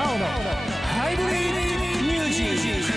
マオのハイブリッドミュージック。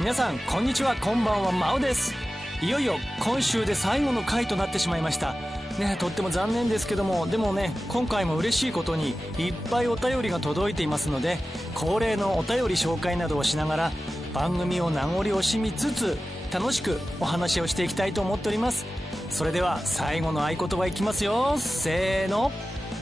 皆さんこんにちは。こんばんは。マオです。いよいよ今週で最後の回となってしまいました。ねとっても残念ですけどもでもね今回も嬉しいことにいっぱいお便りが届いていますので恒例のお便り紹介などをしながら番組を名残惜しみつつ楽しくお話をしていきたいと思っております。それでは最後の合言葉いきますよ。せーの。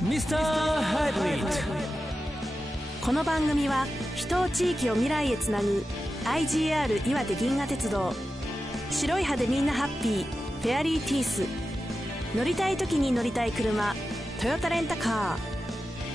ミスターハイブリッド。この番組は人を地域を未来へつなぐ IGR 岩手銀河鉄道。白い歯でみんなハッピー。フェアリーティース。乗りたい時に乗りたい車。トヨタレンタカ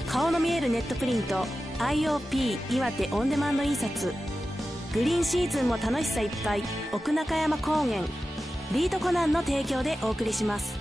ー。顔の見えるネットプリント。IOP 岩手オンデマンド印刷。グリーンシーズンも楽しさいっぱい。奥中山高原。リートコナンの提供でお送りします。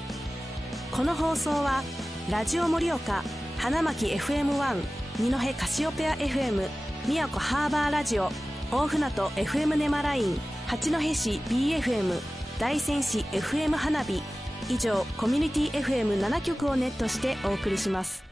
この放送はラジオ盛岡花巻 FM1 二戸カシオペア FM 宮古ハーバーラジオ大船渡 FM ネマライン八戸市 BFM 大仙市 FM 花火以上コミュニティ FM7 局をネットしてお送りします。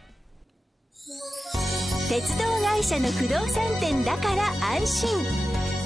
鉄道会社の不動産店だから安心。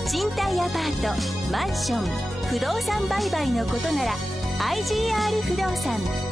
賃貸アパートマンション不動産売買のことなら IGR 不動産。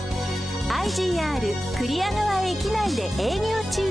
IGR 栗屋川駅内で営業中。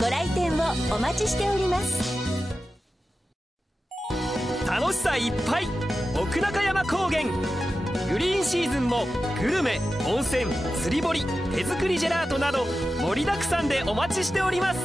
ご来店をお待ちしております。楽しさいっぱい。奥中山高原。グリーンシーズンもグルメ温泉釣り堀手作りジェラートなど盛りだくさんでお待ちしております。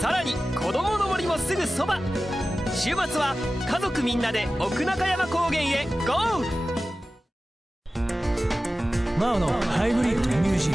さらに子供の森もすぐそば。週末は家族みんなで奥中山高原へゴー！ハイブリッドミュージッ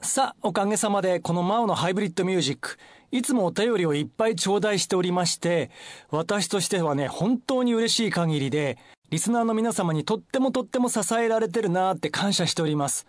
クさあおかげさまでこのマオのハイブリッドミュージックいつもお便りをいっぱい頂戴しておりまして私としてはね本当に嬉しい限りでリスナーの皆様にとってもとっても支えられてるなって感謝しております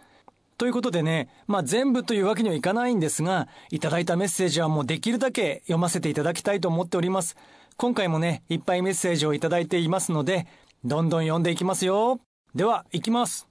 ということでね、まあ全部というわけにはいかないんですが、いただいたメッセージはもうできるだけ読ませていただきたいと思っております。今回もね、いっぱいメッセージをいただいていますので、どんどん読んでいきますよ。では、いきます。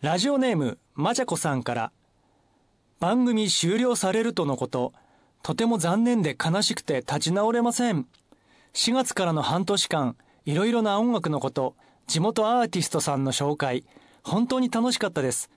ラジオネーム、まちゃこさんから、番組終了されるとのこと、とても残念で悲しくて立ち直れません。4月からの半年間、いろいろな音楽のこと、地元アーティストさんの紹介、本当に楽しかったです。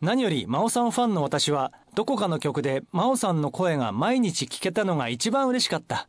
何より真央さんファンの私はどこかの曲で真央さんの声が毎日聞けたのが一番嬉しかった。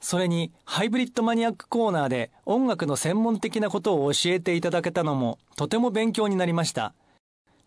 それにハイブリッドマニアックコーナーで音楽の専門的なことを教えていただけたのもとても勉強になりました。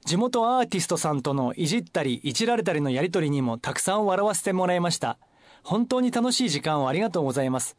地元アーティストさんとのいじったりいじられたりのやりとりにもたくさん笑わせてもらいました。本当に楽しい時間をありがとうございます。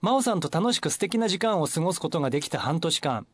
真央さんと楽しく素敵な時間を過ごすことができた半年間。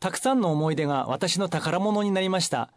たくさんの思い出が私の宝物になりました。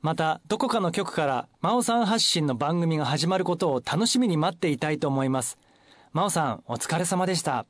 また、どこかの局から真央さん発信の番組が始まることを楽しみに待っていたいと思います。真央さん、お疲れ様でした。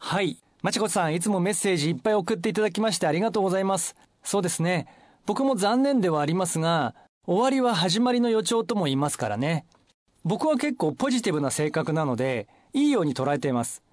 はい。まちこさん、いつもメッセージいっぱい送っていただきましてありがとうございます。そうですね。僕も残念ではありますが、終わりは始まりの予兆とも言いますからね。僕は結構ポジティブな性格なので、いいように捉えています。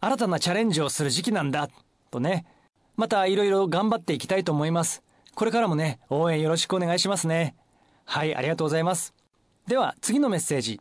新たなチャレンジをする時期なんだ、とね。またいろいろ頑張っていきたいと思います。これからもね、応援よろしくお願いしますね。はい、ありがとうございます。では、次のメッセージ。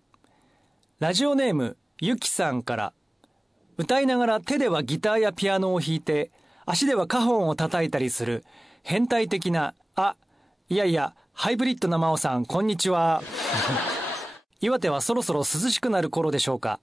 ラジオネーム、ゆきさんから。歌いながら手ではギターやピアノを弾いて、足ではカホンを叩いたりする、変態的な、あ、いやいや、ハイブリッドな真央さん、こんにちは。岩手はそろそろ涼しくなる頃でしょうか。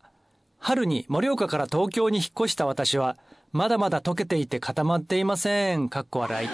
春に盛岡から東京に引っ越した私は、まだまだ溶けていて固まっていません。かっこ笑い。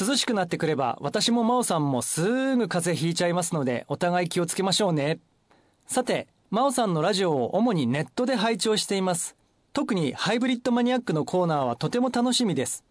涼しくなってくれば、私も真央さんもすぐ風邪ひいちゃいますので、お互い気をつけましょうね。さて、真央さんのラジオを主にネットで拝聴しています。特にハイブリッドマニアックのコーナーはとても楽しみです。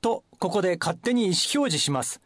と、ここで勝手に意思表示します。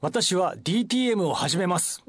私は DTM を始めます。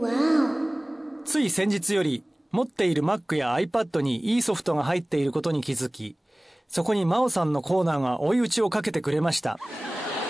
つい先日より、持っている Mac や iPad にいいソフトが入っていることに気づき、そこに真央さんのコーナーが追い打ちをかけてくれました。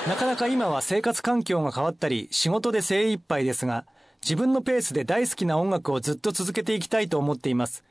なかなか今は生活環境が変わったり、仕事で精一杯ですが、自分のペースで大好きな音楽をずっと続けていきたいと思っています。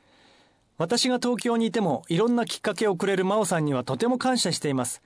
私が東京にいても、いろんなきっかけをくれる真央さんにはとても感謝しています。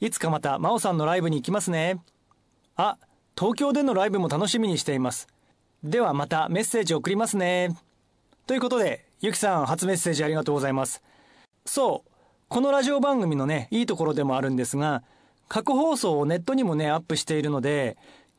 いつかまた真央さんのライブに行きますね。あ、東京でのライブも楽しみにしています。ではまたメッセージ送りますね。ということで、ゆきさん初メッセージありがとうございます。そう、このラジオ番組のね、いいところでもあるんですが、過去放送をネットにもね、アップしているので、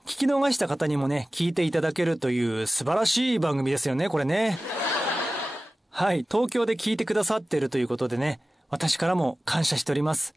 聞き逃した方にもね、聞いていただけるという素晴らしい番組ですよね、これね。はい、東京で聞いてくださってるということでね、私からも感謝しております。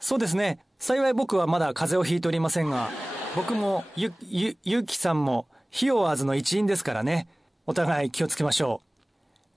そうですね、幸い僕はまだ風邪をひいておりませんが、僕もゆ、ゆ、ゆきさんも、ヒヨワーズの一員ですからね。お互い気をつけましょ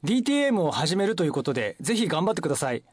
う。DTM を始めるということで、ぜひ頑張ってください。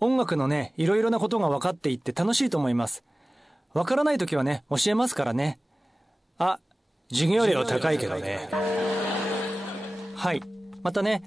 音楽のね、いろいろなことが分かっていって楽しいと思います。わからない時はね、教えますからね。あ、授業料高いけどね。はい。またね、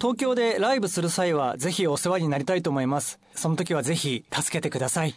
東京でライブする際はぜひお世話になりたいと思います。その時はぜひ助けてください。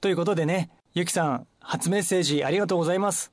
ということでね、ゆきさん、初メッセージありがとうございます。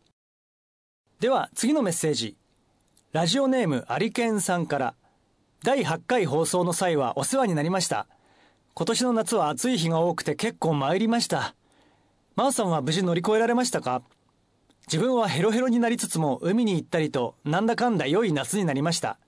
では次のメッセージ。ラジオネームアリケンさんから、第8回放送の際はお世話になりました。今年の夏は暑い日が多くて結構参りました。マーさんは無事乗り越えられましたか？自分はヘロヘロになりつつも海に行ったりとなんだかんだ良い夏になりました。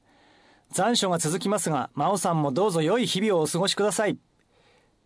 残暑が続きますが、真央さんもどうぞ良い日々をお過ごしください。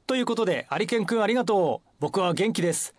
ということで、アリケンくんありがとう。僕は元気です。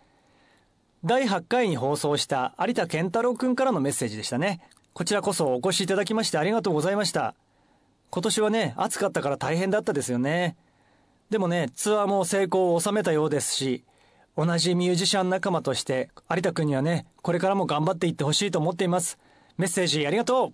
第8回に放送した有田健太郎くんからのメッセージでしたね。こちらこそお越しいただきましてありがとうございました。今年はね、暑かったから大変だったですよね。でもね、ツアーも成功を収めたようですし、同じミュージシャン仲間として有田くんにはね、これからも頑張っていってほしいと思っています。メッセージありがとう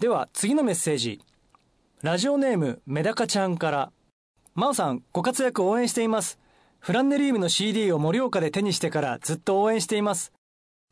では次のメッセージ。ラジオネームメダカちゃんから、真央さん、ご活躍応援しています。フランネリウムの CD を盛岡で手にしてからずっと応援しています。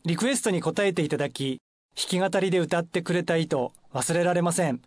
リクエストに応えていただき、弾き語りで歌ってくれた意図、忘れられません。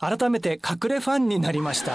改めて隠れファンになりました。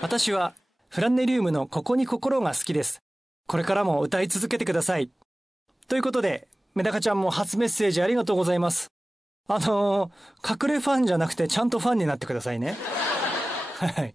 私は、フランネリウムのここに心が好きです。これからも歌い続けてください。ということで、メダカちゃんも初メッセージありがとうございます。あのー、隠れファンじゃなくてちゃんとファンになってくださいね。はい。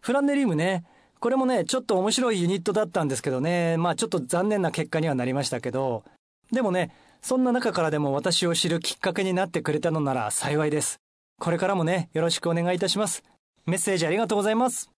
フランネリウムね、これもね、ちょっと面白いユニットだったんですけどね、まあちょっと残念な結果にはなりましたけど、でもね、そんな中からでも私を知るきっかけになってくれたのなら幸いです。これからもね、よろしくお願いいたします。メッセージありがとうございます。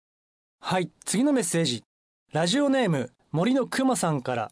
はい、次のメッセージ。ラジオネーム、森のくまさんから、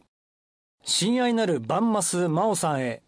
親愛なるバンマスマオさんへ、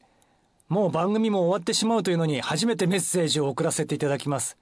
もう番組も終わってしまうというのに初めてメッセージを送らせていただきます。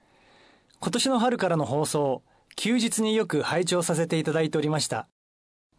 今年の春からの放送、休日によく拝聴させていただいておりました。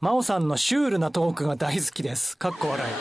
真央さんのシュールなトークが大好きです。かっこ笑い。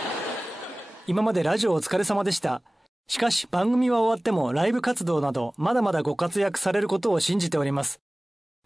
今までラジオお疲れ様でした。しかし番組は終わってもライブ活動などまだまだご活躍されることを信じております。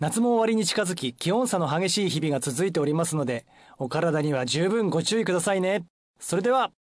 夏も終わりに近づき気温差の激しい日々が続いておりますので、お体には十分ご注意くださいね。それでは。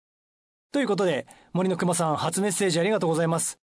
ということで、森の熊さん初メッセージありがとうございます。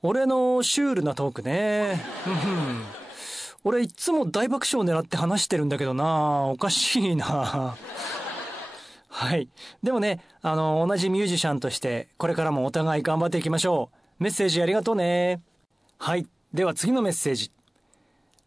俺のシュールなトークね。俺いつも大爆笑を狙って話してるんだけどなおかしいなはい。でもね、あの、同じミュージシャンとして、これからもお互い頑張っていきましょう。メッセージありがとうね。はい。では次のメッセージ。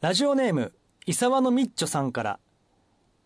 ラジオネーム、伊沢のみっちょさんから。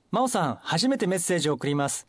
真央さん、初めてメッセージを送ります。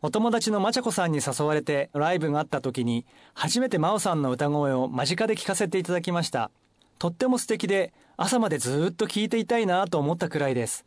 お友達のまちゃこさんに誘われてライブがあった時に、初めて真央さんの歌声を間近で聞かせていただきました。とっても素敵で、朝までずっと聞いていたいなと思ったくらいです。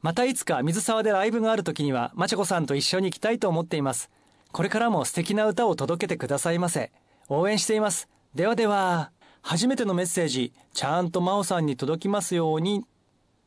またいつか水沢でライブがある時には、まちゃこさんと一緒に行きたいと思っています。これからも素敵な歌を届けてくださいませ。応援しています。ではでは、初めてのメッセージ、ちゃんと真央さんに届きますように。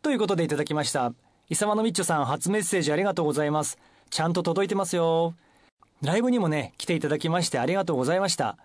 ということでいただきました。伊沢のみっちょさん初メッセージありがとうございます。ちゃんと届いてますよ。ライブにもね、来ていただきましてありがとうございました。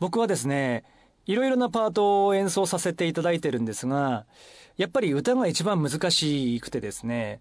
僕はですね、いろいろなパートを演奏させていただいてるんですが、やっぱり歌が一番難しくてですね、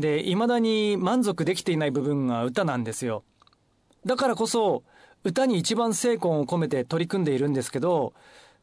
で、未だに満足できていない部分が歌なんですよ。だからこそ、歌に一番精魂を込めて取り組んでいるんですけど、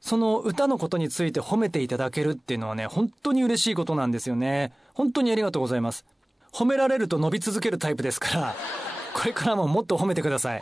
その歌のことについて褒めていただけるっていうのはね、本当に嬉しいことなんですよね。本当にありがとうございます。褒められると伸び続けるタイプですから、これからももっと褒めてください。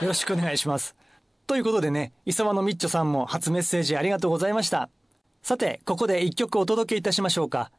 よろしくお願いします。ということでね、伊沢のみっちょさんも初メッセージありがとうございました。さて、ここで一曲お届けいたしましょうか。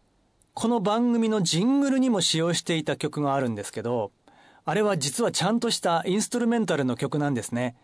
この番組のジングルにも使用していた曲があるんですけど、あれは実はちゃんとしたインストルメンタルの曲なんですね。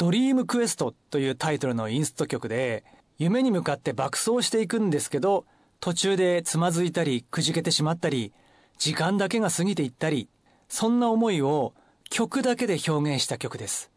ドリームクエストというタイトルのインスト曲で、夢に向かって爆走していくんですけど、途中でつまずいたり、くじけてしまったり、時間だけが過ぎていったり、そんな思いを曲だけで表現した曲です。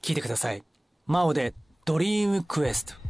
聴いてください。マオでドリームクエスト。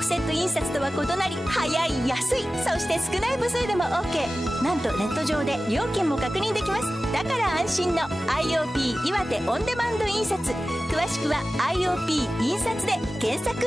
フセット印刷とは異なり早い安いそして少ない部数でも OK なんとネット上で料金も確認できます。だから安心の IOP 岩手オンデマンド印刷。詳しくは IOP 印刷で検索。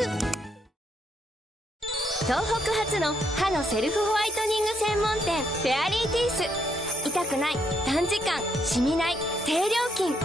東北初の歯のセルフホワイトニング専門店フェアリーティース。痛くない短時間しみない低料金。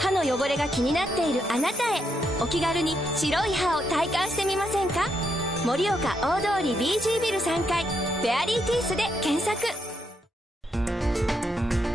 歯の汚れが気になっているあなたへ。お気軽に白い歯を体感してみませんか？盛岡大通り BG ビル3階フェアリーティースで検索。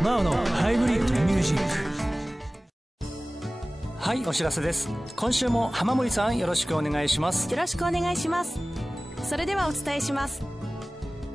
マオのハイブリッドミュージック。はいお知らせです。今週も浜森さんよろしくお願いします。よろしくお願いします。それではお伝えします。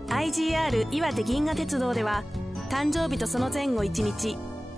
IGR 岩手銀河鉄道では誕生日とその前後1日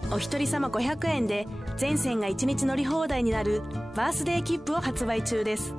お一人様500円で全線が1日乗り放題になるバースデー切符を発売中です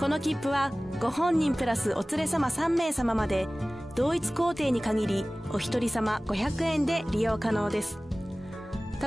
この切符はご本人プラスお連れ様3名様まで同一工程に限りお一人様500円で利用可能です。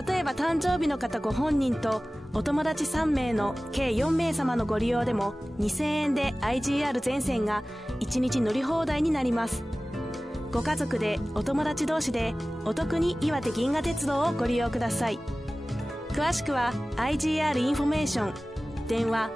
例えば誕生日の方ご本人とお友達3名の計4名様のご利用でも2000円で IGR 全線が1日乗り放題になります。ご家族でお友達同士でお得に岩手銀河鉄道をご利用ください。詳しくは IGR インフォメーション。電話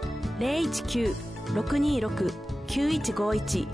019-626-9151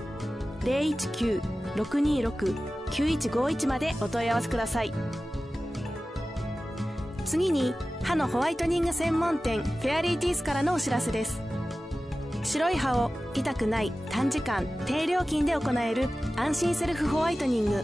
019-626-9151までお問い合わせください。次に歯のホワイトニング専門店フェアリーティースからのお知らせです。白い歯を痛くない短時間低料金で行える安心セルフホワイトニング。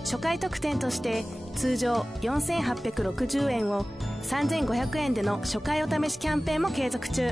初回特典として通常4860円を3500円での初回お試しキャンペーンも継続中。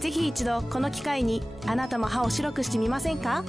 ぜひ一度この機会にあなたも歯を白くしてみませんか？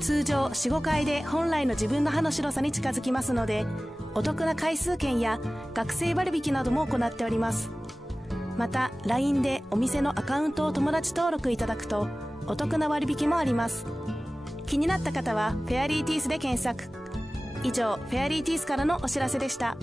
通常45回で本来の自分の歯の白さに近づきますのでお得な回数券や学生割引なども行っております。また LINE でお店のアカウントを友達登録いただくとお得な割引もあります。気になった方はフェアリーティースで検索。以上フェアリーティースからのお知らせでした。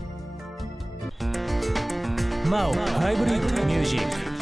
マオハイブリッドミュージック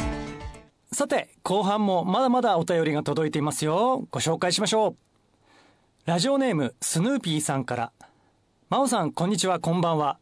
さて後半もまだまだお便りが届いていますよ。ご紹介しましょう。ラジオネームスヌーピーさんから。マオさんこんにちはこんばんは。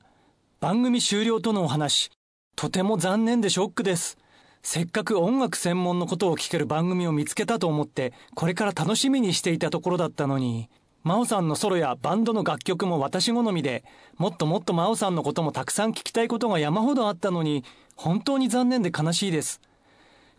番組終了とのお話。とても残念でショックです。せっかく音楽専門のことを聞ける番組を見つけたと思ってこれから楽しみにしていたところだったのに。真央さんのソロやバンドの楽曲も私好みで、もっともっと真央さんのこともたくさん聞きたいことが山ほどあったのに、本当に残念で悲しいです。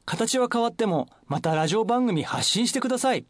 形は変わっても、またラジオ番組発信してください。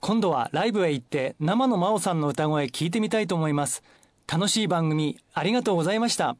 今度はライブへ行って生の真央さんの歌声聞いてみたいと思います。楽しい番組ありがとうございました。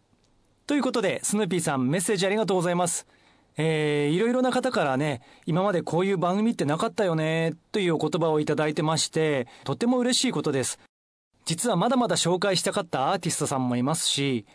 ということで、スヌーピーさんメッセージありがとうございます。えー、いろいろな方からね、今までこういう番組ってなかったよね、というお言葉をいただいてまして、とても嬉しいことです。実はまだまだ紹介したかったアーティストさんもいますし、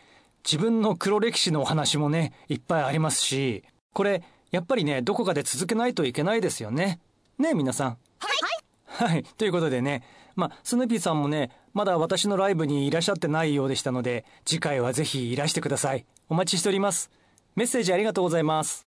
自分の黒歴史のお話もね、いっぱいありますし、これ、やっぱりね、どこかで続けないといけないですよね。ね皆さん。はい。はい。ということでね、まあ、スヌーピーさんもね、まだ私のライブにいらっしゃってないようでしたので、次回はぜひいらしてください。お待ちしております。メッセージありがとうございます。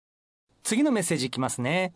次のメッセージいきますね。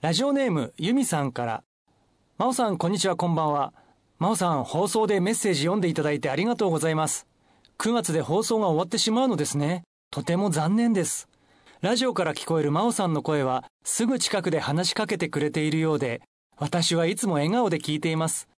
ラジオネーム、ゆみさんから。まおさん、こんにちは、こんばんは。まおさん、放送でメッセージ読んでいただいてありがとうございます。9月で放送が終わってしまうのですね。とても残念です。ラジオから聞こえるまおさんの声は、すぐ近くで話しかけてくれているようで、私はいつも笑顔で聞いています。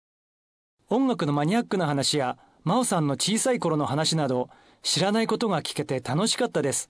音楽のマニアックな話や、まおさんの小さい頃の話など、知らないことが聞けて楽しかったです。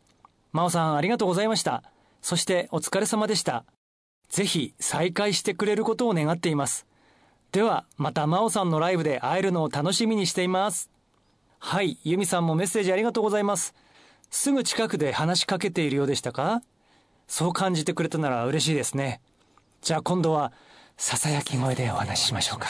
まおさん、ありがとうございました。そしてお疲れ様でした。ぜひ再会してくれることを願っています。では、また真央さんのライブで会えるのを楽しみにしています。はい、ユミさんもメッセージありがとうございます。すぐ近くで話しかけているようでしたか？そう感じてくれたなら嬉しいですね。じゃあ今度は、ささやき声でお話ししましょうか。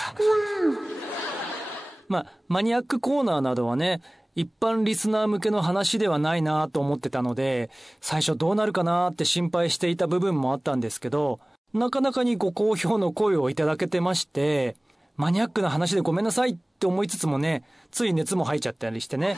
まあ、マニアックコーナーなどはね、一般リスナー向けの話ではないなと思ってたので、最初どうなるかなって心配していた部分もあったんですけど、なかなかにご好評の声をいただけてまして、マニアックな話でごめんなさいって思いつつもね、つい熱も入っちゃったりしてね。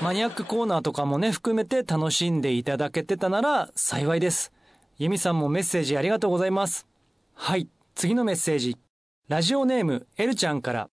マニアックコーナーとかもね、含めて楽しんでいただけてたなら幸いです。ユミさんもメッセージありがとうございます。はい、次のメッセージ。ラジオネーム、エルちゃんから。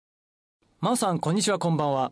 マオさん、こんにちは、こんばんは。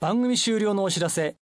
番組終了のお知らせ、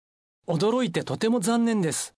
驚いてとても残念です。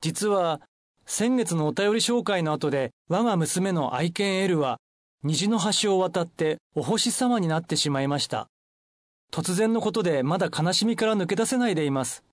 実は、先月のお便り紹介の後で、我が娘の愛犬エルは、虹の橋を渡ってお星様になってしまいました。突然のことでまだ悲しみから抜け出せないでいます。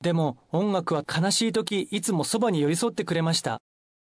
でも音楽は悲しい時いつもそばに寄り添ってくれました。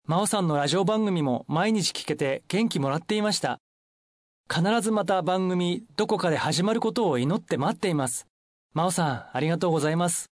真央さんのラジオ番組も毎日聞けて元気もらっていました。必ずまた番組どこかで始まることを祈って待っています。真央さん、ありがとうございます。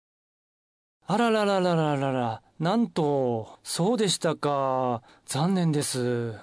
あららららららら、なんと、そうでしたか。残念です。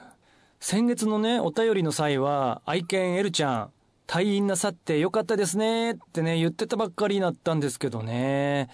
先月のね、お便りの際は、愛犬エルちゃん、退院なさってよかったですねってね、言ってたばっかりになったんですけどね。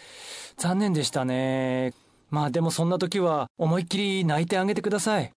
残念でしたね。まあでもそんな時は、思いっきり泣いてあげてください。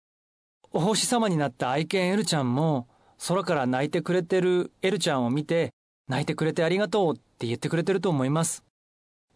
お星様になった愛犬エルちゃんも、空から泣いてくれてるエルちゃんを見て、泣いてくれてありがとうって言ってくれてると思います。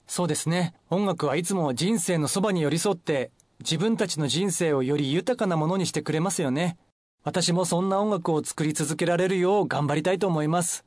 そうですね。音楽はいつも人生のそばに寄り添って、自分たちの人生をより豊かなものにしてくれますよね。私もそんな音楽を作り続けられるよう頑張りたいと思います。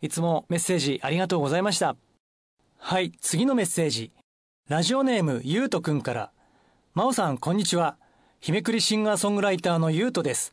いつもメッセージありがとうございました。はい、次のメッセージ。ラジオネームゆうとくんから。まおさん、こんにちは。日めくりシンガーソングライターのゆうとです。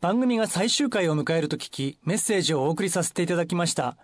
番組が最終回を迎えると聞き、メッセージをお送りさせていただきました。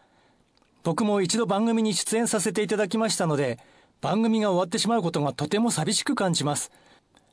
僕も一度番組に出演させていただきましたので、番組が終わってしまうことがとても寂しく感じます。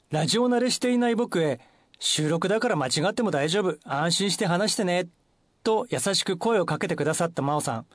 ラジオ慣れしていない僕へ、収録だから間違っても大丈夫、安心して話してね、と優しく声をかけてくださった真央さん。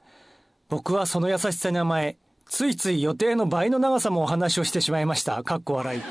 僕はその優しさに甘え、ついつい予定の倍の長さもお話をしてしまいました。かっこ笑い。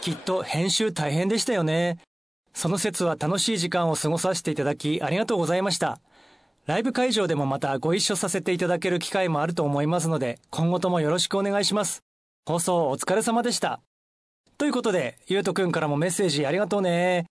きっと編集大変でしたよね。その説は楽しい時間を過ごさせていただきありがとうございました。ライブ会場でもまたご一緒させていただける機会もあると思いますので、今後ともよろしくお願いします。放送お疲れ様でした。ということで、ゆうとくんからもメッセージありがとうね。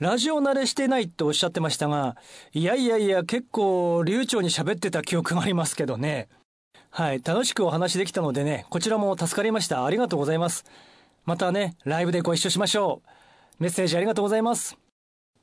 ラジオ慣れしてないっておっしゃってましたが、いやいやいや、結構流暢に喋ってた記憶がありますけどね。はい、楽しくお話できたのでね、こちらも助かりました。ありがとうございます。またね、ライブでご一緒しましょう。メッセージありがとうございます。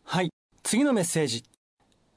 はい、次のメッセージ。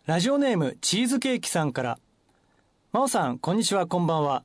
ラジオネームチーズケーキさんから。真央さん、こんにちは、こんばんは。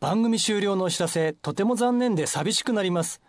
番組終了のお知らせ、とても残念で寂しくなります。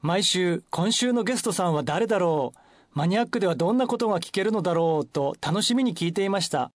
毎週、今週のゲストさんは誰だろう？マニアックではどんなことが聞けるのだろう？と楽しみに聞いていました。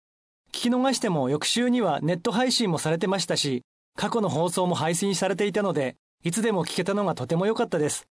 聞き逃しても翌週にはネット配信もされてましたし、過去の放送も配信されていたので、いつでも聞けたのがとても良かったです。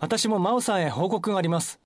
私も真央さんへ報告があります。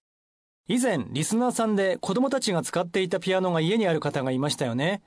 以前、リスナーさんで子供たちが使っていたピアノが家にある方がいましたよね。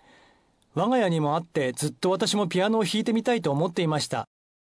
我が家にもあってずっと私もピアノを弾いてみたいと思っていました。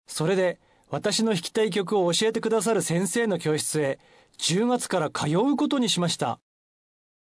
それで、私の弾きたい曲を教えてくださる先生の教室へ10月から通うことにしました。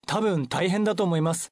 多分大変だと思います。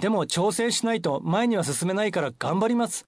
でも挑戦しないと前には進めないから頑張ります。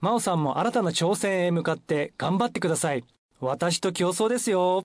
真央さんも新たな挑戦へ向かって頑張ってください。私と競争ですよ。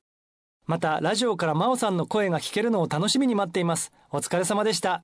また、ラジオから真央さんの声が聞けるのを楽しみに待っています。お疲れ様でした。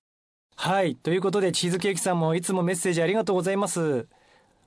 はい。ということで、チーズケーキさんもいつもメッセージありがとうございます。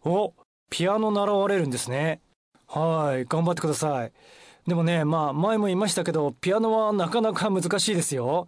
お、ピアノ習われるんですね。はい。頑張ってください。でもね、まあ前も言いましたけど、ピアノはなかなか難しいですよ。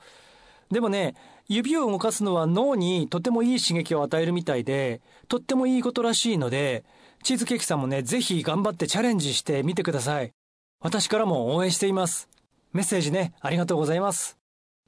でもね、指を動かすのは脳にとてもいい刺激を与えるみたいで、とってもいいことらしいので、チーズケーキさんもね、ぜひ頑張ってチャレンジしてみてください。私からも応援しています。メッセージね、ありがとうございます。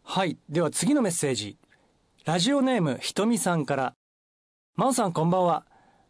はい。では次のメッセージ。ラジオネームひとみさんから。まおさんこんばんは。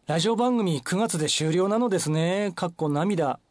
ラジオ番組9月で終了なのですね。かっこ涙。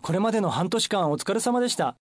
これまでの半年間お疲れ様でした。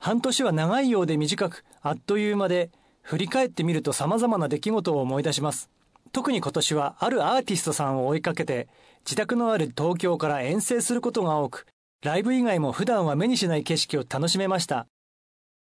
半年は長いようで短く、あっという間で、振り返ってみると様々な出来事を思い出します。特に今年はあるアーティストさんを追いかけて、自宅のある東京から遠征することが多く、ライブ以外も普段は目にしない景色を楽しめました。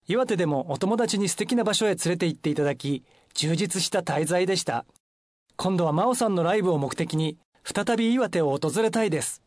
岩手でもお友達に素敵な場所へ連れて行っていただき、充実した滞在でした。今度は真央さんのライブを目的に、再び岩手を訪れたいです。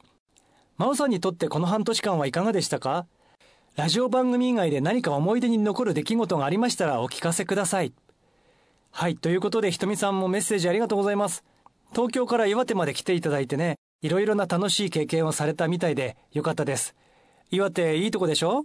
真央さんにとってこの半年間はいかがでしたか？ラジオ番組以外で何か思い出に残る出来事がありましたらお聞かせください。はい、ということでひとみさんもメッセージありがとうございます。東京から岩手まで来ていただいてね、いろいろな楽しい経験をされたみたいでよかったです。岩手いいとこでしょ？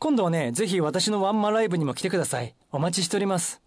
今度はね、ぜひ私のワンマンライブにも来てください。お待ちしております。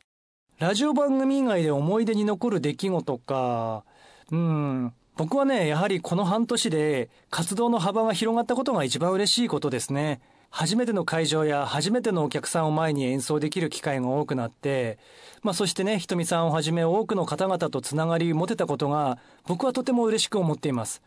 ラジオ番組以外で思い出に残る出来事か。うん。僕はね、やはりこの半年で活動の幅が広がったことが一番嬉しいことですね。初めての会場や初めてのお客さんを前に演奏できる機会が多くなって、まあそしてね、ひとみさんをはじめ多くの方々とつながり持てたことが僕はとても嬉しく思っています。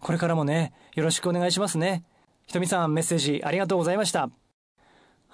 これからもね、よろしくお願いしますね。ひとみさんメッセージありがとうございました。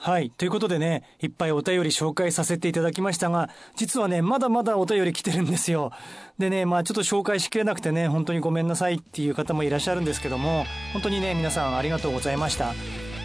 はい。ということでね、いっぱいお便り紹介させていただきましたが、実はね、まだまだお便り来てるんですよ。でね、まあちょっと紹介しきれなくてね、本当にごめんなさいっていう方もいらっしゃるんですけども、本当にね、皆さんありがとうございました。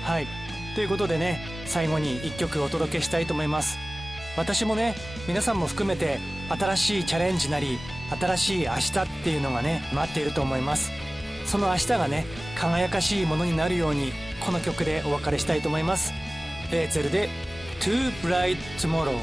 はい。ということでね、最後に一曲お届けしたいと思います。私もね、皆さんも含めて、新しいチャレンジなり、新しい明日っていうのがね、待っていると思います。その明日がね、輝かしいものになるように、この曲でお別れしたいと思います。エーゼルで Too Bright Tomorrow. 爽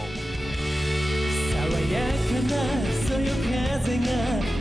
やかなそよ風が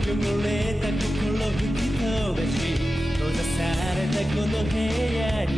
汚れた心吹き飛ばし閉ざされたこの部屋に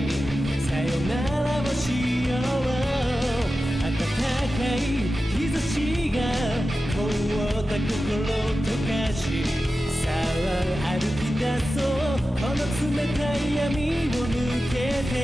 さよならをしよう。暖かい日差しが凍った心を溶かしさあ歩き出そう。この冷たい闇を抜けて。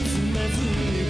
つまずい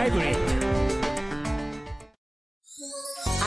ハイブリッド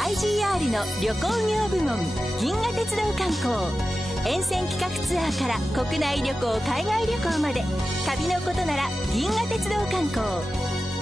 IGR の旅行業部門銀河鉄道観光沿線企画ツアーから国内旅行海外旅行まで旅のことなら銀河鉄道観光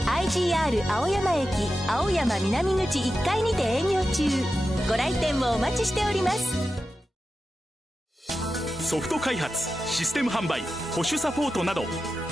IGR 青山駅青山南口1階にて営業中。ご来店もお待ちしております。ソフト開発システム販売保守サポートなど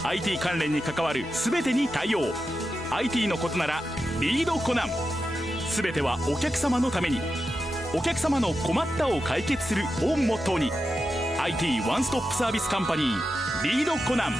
IT 関連に関わる全てに対応。IT のことならリードコナン。全てはお客様のために。お客様の困ったを解決するをモットーに IT ワンストップサービスカンパニーリードコナン。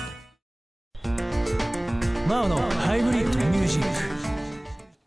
マオのハイブリッドミュージック。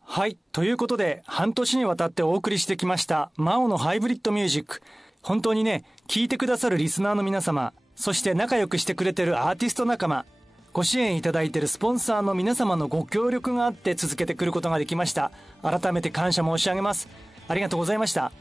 はいということで半年にわたってお送りしてきましたマオのハイブリッドミュージック。本当にね聞いてくださるリスナーの皆様そして仲良くしてくれてるアーティスト仲間ご支援いただいているスポンサーの皆様のご協力があって続けてくることができました。改めて感謝申し上げます。ありがとうございました。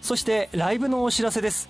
そしてライブのお知らせです。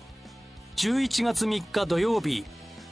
11月3日土曜日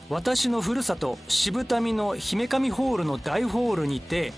私のふるさと渋民の姫上ホールの大ホールにて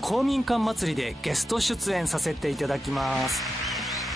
公民館祭りでゲスト出演させていただきます。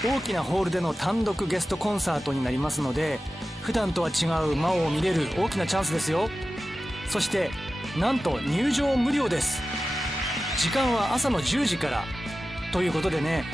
大きなホールでの単独ゲストコンサートになりますので普段とは違う魔王を見れる大きなチャンスですよ。そしてなんと入場無料です。時間は朝の10時から。ということでね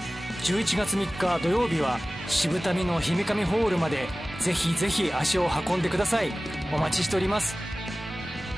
11月3日土曜日は渋民の姫上ホールまでぜひぜひ足を運んでください。お待ちしております。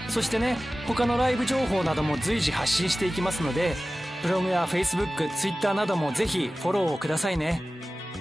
そしてね他のライブ情報なども随時発信していきますのでブログや FacebookTwitter などもぜひフォローをくださいね。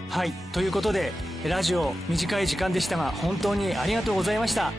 はいということでラジオ短い時間でしたが本当にありがとうございました。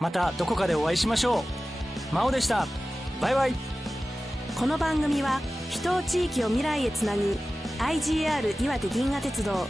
またどこかでお会いしましょう。真央でした。バイバイ。この番組は人地域を未来へつなぐ IGR 岩手銀河鉄道。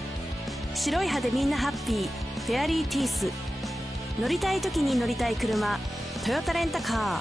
白い歯でみんなハッピー。フェアリーティース。乗りたい時に乗りたい車。トヨタレンタカ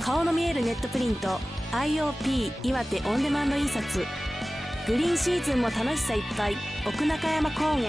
ー。顔の見えるネットプリント。IOP 岩手オンデマンド印刷。グリーンシーズンも楽しさいっぱい。奥中山高原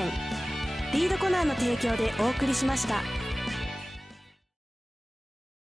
リードコナーの提供でお送りしました。